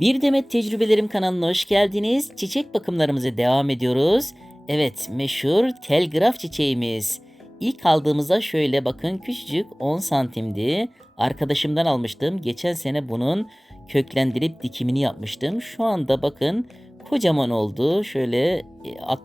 Bir Demet Tecrübelerim kanalına hoş geldiniz. Çiçek bakımlarımıza devam ediyoruz. Evet meşhur telgraf çiçeğimiz. İlk aldığımızda şöyle bakın küçücük 10 santimdi. Arkadaşımdan almıştım. Geçen sene bunun köklendirip dikimini yapmıştım. Şu anda bakın kocaman oldu. Şöyle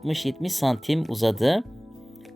60-70 santim uzadı.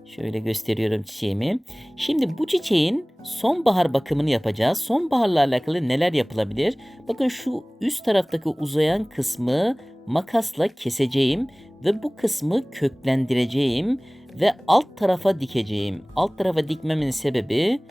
Şöyle gösteriyorum çiçeğimi. Şimdi bu çiçeğin sonbahar bakımını yapacağız. Sonbaharla alakalı neler yapılabilir? Bakın şu üst taraftaki uzayan kısmı makasla keseceğim ve bu kısmı köklendireceğim ve alt tarafa dikeceğim. Alt tarafa dikmemin sebebi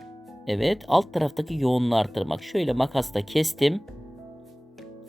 evet alt taraftaki yoğunluğu arttırmak. Şöyle makasla kestim.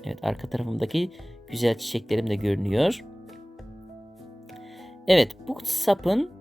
Evet arka tarafımdaki güzel çiçeklerim de görünüyor. Evet bu sapın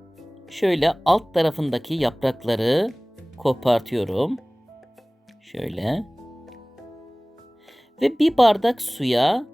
şöyle alt tarafındaki yaprakları kopartıyorum. Şöyle. Ve bir bardak suya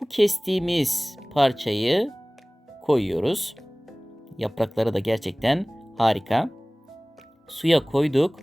bu kestiğimiz parçayı koyuyoruz. Yaprakları da gerçekten harika. Suya koyduk.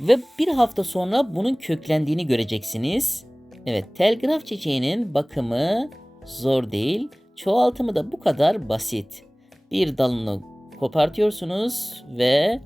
Ve bir hafta sonra bunun köklendiğini göreceksiniz. Evet, telgraf çiçeğinin bakımı zor değil. Çoğaltımı da bu kadar basit. Bir dalını kopartıyorsunuz ve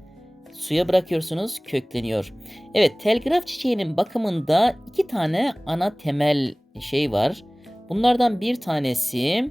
suya bırakıyorsunuz kökleniyor. Evet telgraf çiçeğinin bakımında iki tane ana temel şey var. Bunlardan bir tanesi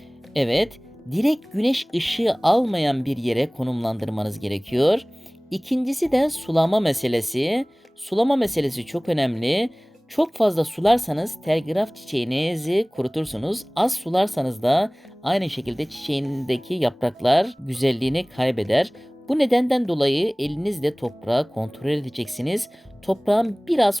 evet direkt güneş ışığı almayan bir yere konumlandırmanız gerekiyor. İkincisi de sulama meselesi. Sulama meselesi çok önemli. Çok fazla sularsanız telgraf çiçeğinizi kurutursunuz. Az sularsanız da aynı şekilde çiçeğindeki yapraklar güzelliğini kaybeder. Bu nedenden dolayı elinizle toprağı kontrol edeceksiniz. Toprağın biraz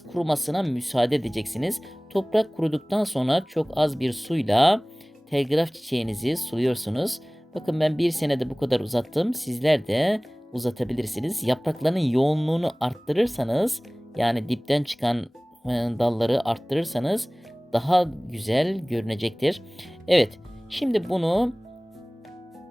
kurumasına müsaade edeceksiniz. Toprak kuruduktan sonra çok az bir suyla telgraf çiçeğinizi suluyorsunuz. Bakın ben bir senede bu kadar uzattım. Sizler de uzatabilirsiniz. Yaprakların yoğunluğunu arttırırsanız yani dipten çıkan e, dalları arttırırsanız daha güzel görünecektir. Evet şimdi bunu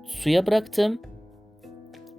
suya bıraktım.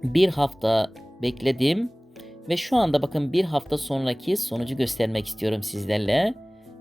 Bir hafta bekledim ve şu anda bakın bir hafta sonraki sonucu göstermek istiyorum sizlerle.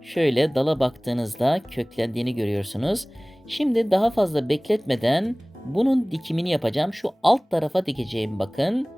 Şöyle dala baktığınızda köklendiğini görüyorsunuz. Şimdi daha fazla bekletmeden bunun dikimini yapacağım. Şu alt tarafa dikeceğim bakın.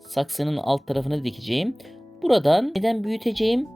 Saksının alt tarafını dikeceğim. Buradan neden büyüteceğim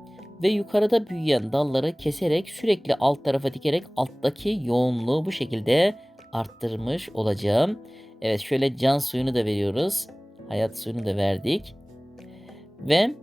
ve yukarıda büyüyen dalları keserek sürekli alt tarafa dikerek alttaki yoğunluğu bu şekilde arttırmış olacağım. Evet şöyle can suyunu da veriyoruz. Hayat suyunu da verdik. Ve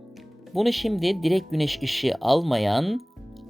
bunu şimdi direkt güneş ışığı almayan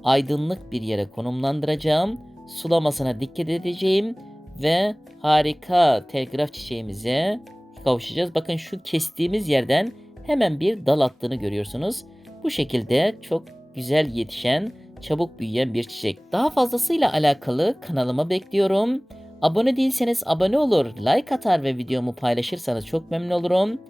aydınlık bir yere konumlandıracağım. Sulamasına dikkat edeceğim ve harika telgraf çiçeğimize kavuşacağız. Bakın şu kestiğimiz yerden hemen bir dal attığını görüyorsunuz. Bu şekilde çok güzel yetişen, çabuk büyüyen bir çiçek. Daha fazlasıyla alakalı kanalıma bekliyorum. Abone değilseniz abone olur, like atar ve videomu paylaşırsanız çok memnun olurum.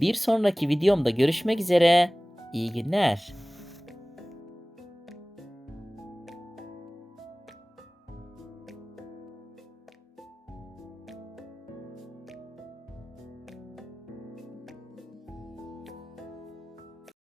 Bir sonraki videomda görüşmek üzere. İyi günler.